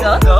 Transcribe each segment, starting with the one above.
전?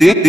Dik